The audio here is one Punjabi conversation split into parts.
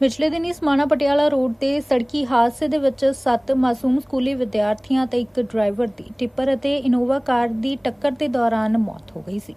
ਪਿਛਲੇ ਦਿਨੀ ਸਮਾਣਾ ਪਟਿਆਲਾ ਰੋਡ ਤੇ ਸੜਕੀ ਹਾਦਸੇ ਦੇ ਵਿੱਚ ਸੱਤ ਮਾਸੂਮ ਸਕੂਲੀ ਵਿਦਿਆਰਥੀਆਂ ਤੇ ਇੱਕ ਡਰਾਈਵਰ ਦੀ ਟਿੱਪਰ ਅਤੇ ਇਨੋਵਾ ਕਾਰ ਦੀ ਟੱਕਰ ਦੇ ਦੌਰਾਨ ਮੌਤ ਹੋ ਗਈ ਸੀ।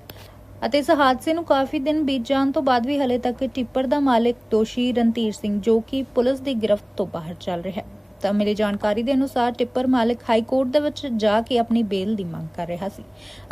ਅਤੇ ਇਸ ਹਾਦਸੇ ਨੂੰ ਕਾਫੀ ਦਿਨ ਬੀਤ ਜਾਣ ਤੋਂ ਬਾਅਦ ਵੀ ਹਲੇ ਤੱਕ ਟਿੱਪਰ ਦਾ ਮਾਲਕ ਦੋਸ਼ੀ ਰਣਧੀਰ ਸਿੰਘ ਜੋ ਕਿ ਪੁਲਿਸ ਦੀ ਗ੍ਰਿਫਤ ਤੋਂ ਬਾਹਰ ਚੱਲ ਰਿਹਾ ਹੈ। ਤਾਂ ਮਿਲੀ ਜਾਣਕਾਰੀ ਦੇ ਅਨੁਸਾਰ ਟਿੱਪਰ ਮਾਲਕ ਹਾਈ ਕੋਰਟ ਦੇ ਵਿੱਚ ਜਾ ਕੇ ਆਪਣੀ ਬੇਲ ਦੀ ਮੰਗ ਕਰ ਰਿਹਾ ਸੀ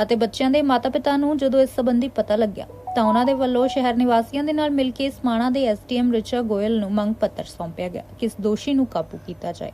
ਅਤੇ ਬੱਚਿਆਂ ਦੇ ਮਾਤਾ-ਪਿਤਾ ਨੂੰ ਜਦੋਂ ਇਸ ਸੰਬੰਧੀ ਪਤਾ ਲੱਗਿਆ ਤਾਂ ਉਹਨਾਂ ਦੇ ਵੱਲੋਂ ਸ਼ਹਿਰ ਨਿਵਾਸੀਆਂ ਦੇ ਨਾਲ ਮਿਲ ਕੇ ਸਮਾਣਾ ਦੇ ਐਸਟੀਐਮ ਰਿਚਾ ਗੋਇਲ ਨੂੰ ਮੰਗ ਪੱਤਰ ਸੌਂਪਿਆ ਗਿਆ ਕਿ ਇਸ ਦੋਸ਼ੀ ਨੂੰ ਕਾਬੂ ਕੀਤਾ ਜਾਏ।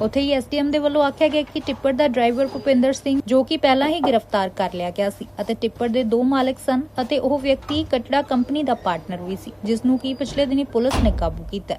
ਉੱਥੇ ਹੀ ਐਸਟੀਐਮ ਦੇ ਵੱਲੋਂ ਆਖਿਆ ਗਿਆ ਕਿ ਟਿੱਪਰ ਦਾ ਡਰਾਈਵਰ ਭੁਪਿੰਦਰ ਸਿੰਘ, ਜੋ ਕਿ ਪਹਿਲਾਂ ਹੀ ਗ੍ਰਿਫਤਾਰ ਕਰ ਲਿਆ ਗਿਆ ਸੀ ਅਤੇ ਟਿੱਪਰ ਦੇ ਦੋ ਮਾਲਕ ਸਨ ਅਤੇ ਉਹ ਵਿਅਕਤੀ ਕਟੜਾ ਕੰਪਨੀ ਦਾ ਪਾਰਟਨਰ ਵੀ ਸੀ ਜਿਸ ਨੂੰ ਕਿ ਪਿਛਲੇ ਦਿਨੀ ਪੁਲਿਸ ਨੇ ਕਾਬੂ ਕੀਤਾ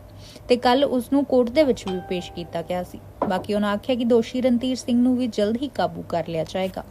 ਤੇ ਕੱਲ ਉਸ ਨੂੰ ਕੋਰਟ ਦੇ ਵਿੱਚ ਵੀ ਪੇਸ਼ ਕੀਤਾ ਗਿਆ ਸੀ। ਬਾਕੀ ਉਹਨਾਂ ਆਖਿਆ ਕਿ ਦੋਸ਼ੀ ਰਣਧੀਰ ਸਿੰਘ ਨੂੰ ਵੀ ਜਲਦ ਹੀ ਕਾਬੂ ਕਰ ਲਿਆ ਜਾਏਗਾ।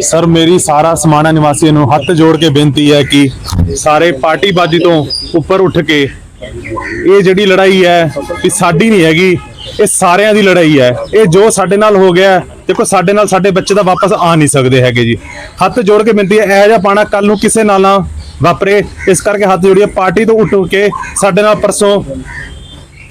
ਸਰ, ਮੇਰੀ ਸਾਰਾ ਸਮਾਣਾ ਨਿਵਾਸੀਆਂ ਨੂੰ ਹੱਥ ਜੋੜ ਕੇ ਬੇਨਤੀ ਹੈ ਕਿ ਸਾਰੇ ਪਾਰਟੀਬਾਜ਼ੀ ਤੋਂ ਉੱਪਰ ਉੱਠ ਕੇ ਇਹ ਜਿਹੜੀ ਲੜਾਈ ਹੈ ਵੀ ਸਾਡੀ ਨਹੀਂ ਹੈਗੀ, ਇਹ ਸਾਰਿਆਂ ਦੀ ਲੜਾਈ ਹੈ। ਇਹ ਜੋ ਸਾਡੇ ਨਾਲ ਹੋ ਗਿਆ, ਦੇਖੋ ਸਾਡੇ ਨਾਲ ਸਾਡੇ ਬੱਚੇ ਤਾਂ ਵਾਪਸ ਆ ਨਹੀਂ ਸਕਦੇ ਹੈਗੇ ਜੀ। ਹੱਥ ਜੋੜ ਕੇ ਬੇਨਤੀ ਹੈ, ਇਹ ਜਿਹਾ ਪਾਣਾ ਕੱਲ ਨੂੰ ਕਿਸੇ ਨਾਲ ਨਾ ਵਾਪਰੇ। ਇਸ ਕਰਕੇ ਹੱਥ ਜੋੜੀਏ, ਪਾਰਟੀ ਤੋਂ ਉੱਠ ਕੇ ਸਾਡੇ ਨਾਲ ਪਰਸੋਂ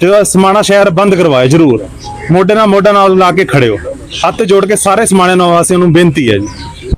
ਜਿਹੜਾ ਸਮਾਣਾ ਸ਼ਹਿਰ ਬੰਦ ਕਰਵਾਏ, ਜਰੂਰ। ਮੋਢੇ ਨਾਲ ਮੋਢਾ ਨਾਲ ਲਾ ਕੇ ਖੜੇ ਹੋ ਹੱਥ ਜੋੜ ਕੇ ਸਾਰੇ ਸਮਾਣੇ ਨਿਵਾਸੀਆਂ ਨੂੰ ਬੇਨਤੀ ਹੈ ਜੀ।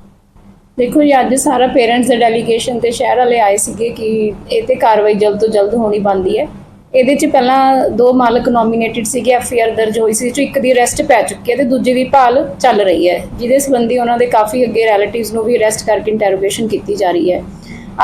ਦੇਖੋ ਜੀ, ਅੱਜ ਸਾਰਾ ਪੇਰੈਂਟਸ ਦੇ ਡੈਲੀਗੇਸ਼ਨ ਤੇ ਸ਼ਹਿਰ ਵਾਲੇ ਆਏ ਸੀਗੇ ਕਿ ਇਹ ਤੇ ਕਾਰਵਾਈ ਜਲਦ ਤੋਂ ਜਲਦ ਹੋਣੀ ਬੰਦੀ ਹੈ। ਇਹਦੇ ਚ ਪਹਿਲਾਂ ਦੋ ਮਾਲਕ ਨੋਮੀਨੇਟਡ ਸੀਗੇ ਐਫਆਈਆਰ ਦਰਜ ਹੋਈ ਸੀ ਜੋ ਇੱਕ ਦੀ ਅਰੈਸਟ ਪੈ ਚੁੱਕੀ ਹੈ ਤੇ ਦੂਜੇ ਦੀ ਭਾਲ ਚੱਲ ਰਹੀ ਹੈ, ਜਿਹਦੇ ਸੰਬੰਧੀ ਉਹਨਾਂ ਦੇ ਕਾਫੀ ਅੱਗੇ ਰਿਲੇਟਿਵਸ ਨੂੰ ਵੀ ਅਰੈਸਟ ਕਰਕੇ ਇੰਟਰੋਗੇਸ਼ਨ ਕੀਤੀ ਜਾ ਰਹੀ ਹੈ।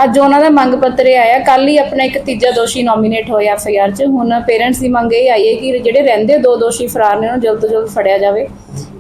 ਅੱਜ ਉਹਨਾਂ ਦਾ ਮੰਗ ਪੱਤਰ ਇਹ ਆਇਆ ਕੱਲ ਹੀ ਆਪਣਾ ਇੱਕ ਤੀਜਾ ਦੋਸ਼ੀ ਨੋਮੀਨੇਟ ਹੋਇਆ ਐਫਆਈਆਰ 'ਚ। ਹੁਣ ਪੇਰੈਂਟਸ ਦੀ ਮੰਗ ਇਹ ਆਈ ਹੈ ਕਿ ਜਿਹੜੇ ਰਹਿੰਦੇ ਦੋ ਦੋਸ਼ੀ ਫਰਾਰ ਨੇ, ਉਹਨਾਂ ਜਲਦ ਤੋਂ ਜਲਦ ਫੜਿਆ ਜਾਵੇ।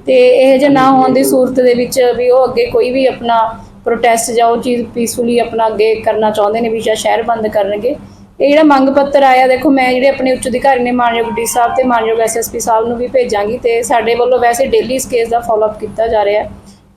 ਤੇ ਇਹ ਜੇ ਨਾ ਹੋਣ ਦੀ ਸੂਰਤ ਦੇ ਵਿੱਚ ਵੀ ਉਹ ਅੱਗੇ ਕੋਈ ਵੀ ਆਪਣਾ ਪ੍ਰੋਟੈਸਟ ਜਾਂ ਉਹ ਚੀਜ਼ ਪੀਸਫੁਲੀ ਆਪਣਾ ਅੱਗੇ ਕਰਨਾ ਚਾਹੁੰਦੇ ਨੇ, ਵੀ ਜਾਂ ਸ਼ਹਿਰ ਬੰਦ ਕਰਨਗੇ। ਇਹ ਜਿਹੜਾ ਮੰਗ ਪੱਤਰ ਆਇਆ, ਦੇਖੋ ਮੈਂ ਜਿਹੜੇ ਆਪਣੇ ਉੱਚ ਅਧਿਕਾਰੀ ਨੇ, ਮਾਨਯੋਗ ਡੀ ਸਾਹਿਬ ਤੇ ਮਾਨਯੋਗ ਐਸਐਸਪੀ ਸਾਹਿਬ ਨੂੰ ਵੀ ਭੇਜਾਂਗੀ ਤੇ ਸਾਡੇ ਵੱਲੋਂ ਵੈਸੇ ਡੇਲੀ ਇਸ ਕੇਸ ਦਾ ਫਾਲੋਅਪ ਕੀਤਾ ਜਾ ਰਿਹਾ ਹੈ।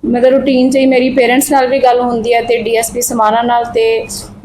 ਮਗਰ ਰੂਟੀਨ 'ਚ ਹੀ ਮੇਰੀ ਪੇਰੈਂਟਸ ਨਾਲ ਵੀ ਗੱਲ ਹੁੰਦੀ ਹੈ ਤੇ ਡੀਐਸਪੀ ਸਮਾਨਾ ਨਾਲ ਤੇ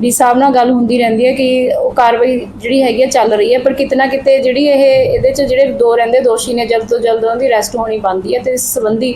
ਡੀ ਸਾਹਿਬ ਨਾਲ ਗੱਲ ਹੁੰਦੀ ਰਹਿੰਦੀ ਹੈ ਕਿ ਉਹ ਕਾਰਵਾਈ ਜਿਹੜੀ ਹੈਗੀ ਹੈ ਚੱਲ ਰਹੀ ਹੈ ਪਰ ਕਿਤਨਾ ਕਿਤੇ ਜਿਹੜੀ ਇਹ ਇਹਦੇ 'ਚ ਜਿਹੜੇ ਦੋ ਰਹਿੰਦੇ ਦੋਸ਼ੀ ਨੇ ਜਲਦ ਤੋਂ ਜਲਦ ਉਹਨਾਂ ਦੀ ਅਰੈਸਟ ਹੋਣੀ ਬਣਦੀ ਹੈ ਤੇ ਇਸ ਸੰਬੰਧੀ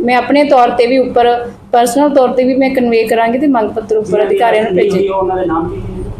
ਮੈਂ ਆਪਣੇ ਤੌਰ ਤੇ ਵੀ ਉੱਪਰ ਪਰਸਨਲ ਤੌਰ ਤੇ ਵੀ ਮੈਂ ਕਨਵੇ ਕਰਾਂਗੀ ਤੇ ਮੰਗ ਪੱਤਰ ਉੱਪਰ ਅਧਿਕਾਰੀਆਂ ਨੂੰ ਭੇਜੇ। ਉਹਨਾਂ ਦੇ ਨਾਮ ਕੀ ਕੀ ਨੇ?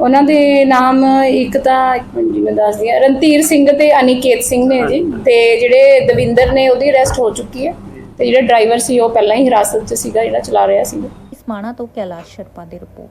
ਉਹਨਾਂ ਦੇ ਨਾਮ ਇੱਕ ਤਾਂ ਇੱਕ ਮਿੰਟ ਜੀ ਮੈਂ ਦੱਸਦੀ ਹਾਂ ਰਣਧੀਰ ਸਿੰਘ ਤੇ ਅਨਿਕੇਤ ਸਿੰਘ ਨੇ ਜੀ ਤੇ ਜਿਹੜੇ ਦਵਿੰਦਰ ਨੇ ਉਹਦੀ ਅਰੈਸਟ ਹੋ ਚੁੱਕੀ ਹੈ। ਤੇ ਜਿਹੜਾ ਡਰਾਈਵਰ ਸੀ, ਉਹ ਪਹਿਲਾਂ ਹੀ ਹਿਰਾਸਤ 'ਚ ਸੀਗਾ, ਜਿਹੜਾ ਚਲਾ ਰਿਹਾ ਸੀ ਸਮਾਣਾ ਤੋਂ ਕੈਲਾਸ਼ ਸ਼ਰਪਾ ਦੀ ਰਿਪੋਰਟ।